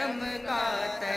चमकाते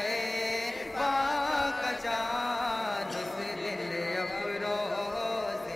दिल अफरोज़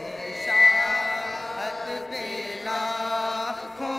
शाहत पे लाखों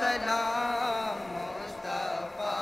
सलाम मुस्तफ़ा,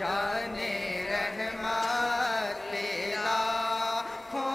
जाने रहमत पे लाखों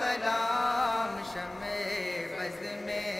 सलाम में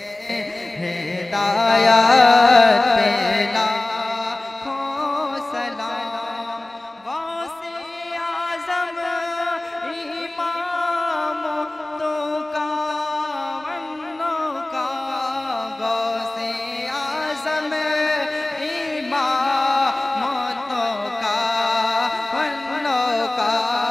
हिदायत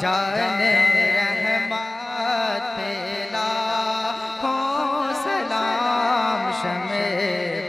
जाने रहमत पे लाखों सलाम शमे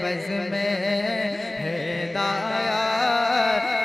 बज़ में हिदायत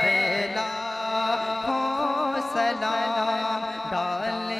पे लाखों सलाम डाल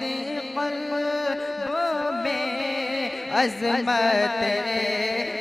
दे क़ल्ब में अज़मत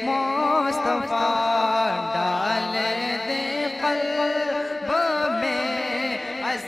मुस्तफ़ा डाल दे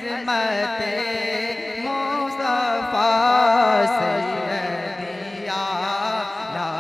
अज़मत मुस्तफ़ा सैयदिया ला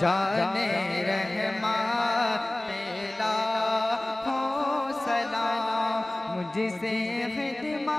जाने रहमत पे लाखों सलाम मुझसे खिदमा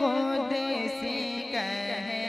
को देसी कहे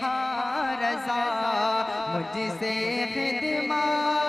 हाँ रज़ा मुझसे खिदमा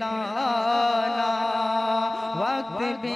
लाना वक्त भी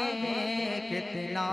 कितना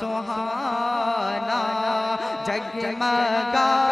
सुहाना जगमगा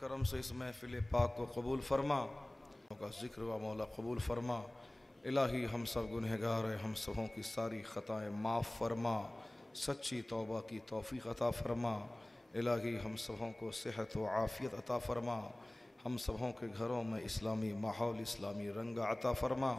करम से इस महफिल पाक को कबूल फरमा। का ज़िक्र व मौला कबूल फरमा। इलाही हम सब गुनहगार हैं, हम सबों की सारी ख़ताएँ माफ़ फरमा। सच्ची तौबा की तौफ़ी अता फरमा। इलाही हम सबों को सेहत व आफ़ियत अता फरमा। हम सबों के घरों में इस्लामी माहौल, इस्लामी रंग अता फरमा।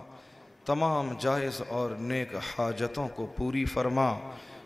तमाम जायज़ और नेक हाजतों को पूरी फरमा।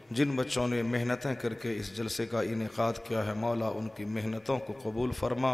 जिन बच्चों ने मेहनतें करके इस जलसे का इनका किया है, मौला उनकी मेहनतों को कबूल फरमा,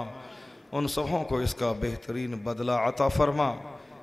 उन सबों को इसका बेहतरीन बदला अता फरमा।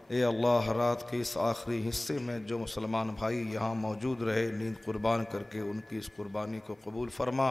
ए अल्लाह, रात के इस आखिरी हिस्से में जो मुसलमान भाई यहाँ मौजूद रहे, नींद कुर्बान करके उनकी इस कुर्बानी को कबूल फरमा।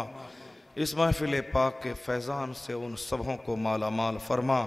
इस महफिल पाक के फैज़ान से उन सबों को माला माल फरमा।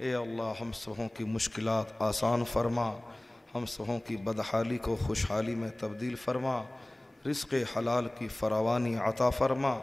ए अल्लाह, हम सबों की मुश्किल आसान फरमा, हम सबों की बदहाली को खुशहाली में तब्दील फरमा। रिस्क हलाल की फरावानी अता फरमा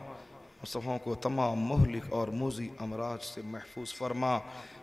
सबों को तमाम महलिक और मूजी अमराज से महफूज फरमा।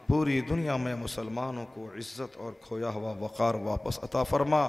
पूरी दुनिया में मुसलमानों को इज़्ज़त और खोया हुआ वक़ार वापस अता फरमा।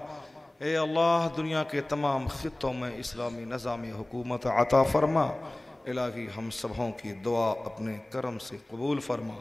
ए अल्लाह, दुनिया के तमाम ख़ितों में इस्लामी निज़ामी हुकूमत अता फरमा। इलाही, हम सबों की दुआ अपने करम से कबूल फरमा।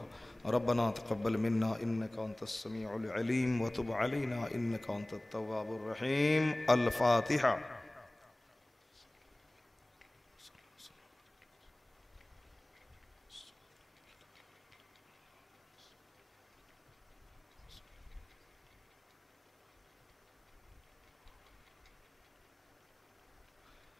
रब्बना तक़ब्बल मिन्ना, इन्नका अंतस समीउल अलीम, व तुब अलैना, इन्नका अंतत तव्वाबुर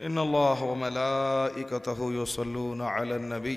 इन अल्लाह व मलाइकतहु युसल्लून अलन नबी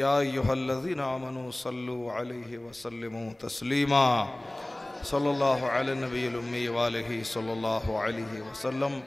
या अय्युहल्लज़ीना आमनू सल्लु अलैहि व सल्लिमू तस्लीमा सल्लल्लाहु अला नबील उम्मी व आलिहि सल्लल्लाहु अलैहि वसल्लम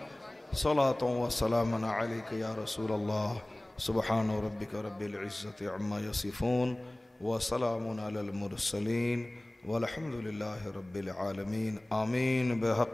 सलातु व सलामन अलैका या रसूल अल्लाह सुब्हान रब्बिक रब्बिल इज्जति अम्मा यसिफून व सलामुन अलल मुरसलीन वल्हम्दुलिल्लाहि रब्बिल आलमीन आमीन बिहक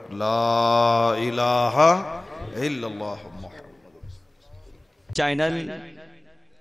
चैनल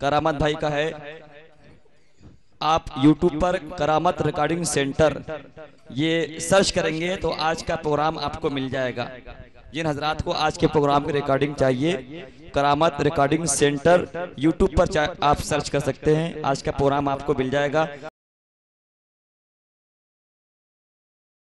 करामत भाई का है आप YouTube पर करामत रिकॉर्डिंग सेंटर ये सर्च करेंगे तो आज का प्रोग्राम आपको मिल जाएगा। जिन हजरात को आज के प्रोग्राम की रिकॉर्डिंग चाहिए करामत रिकॉर्डिंग सेंटर YouTube पर आप सर्च कर सकते हैं। आज का प्रोग्राम आपको मिल जाएगा।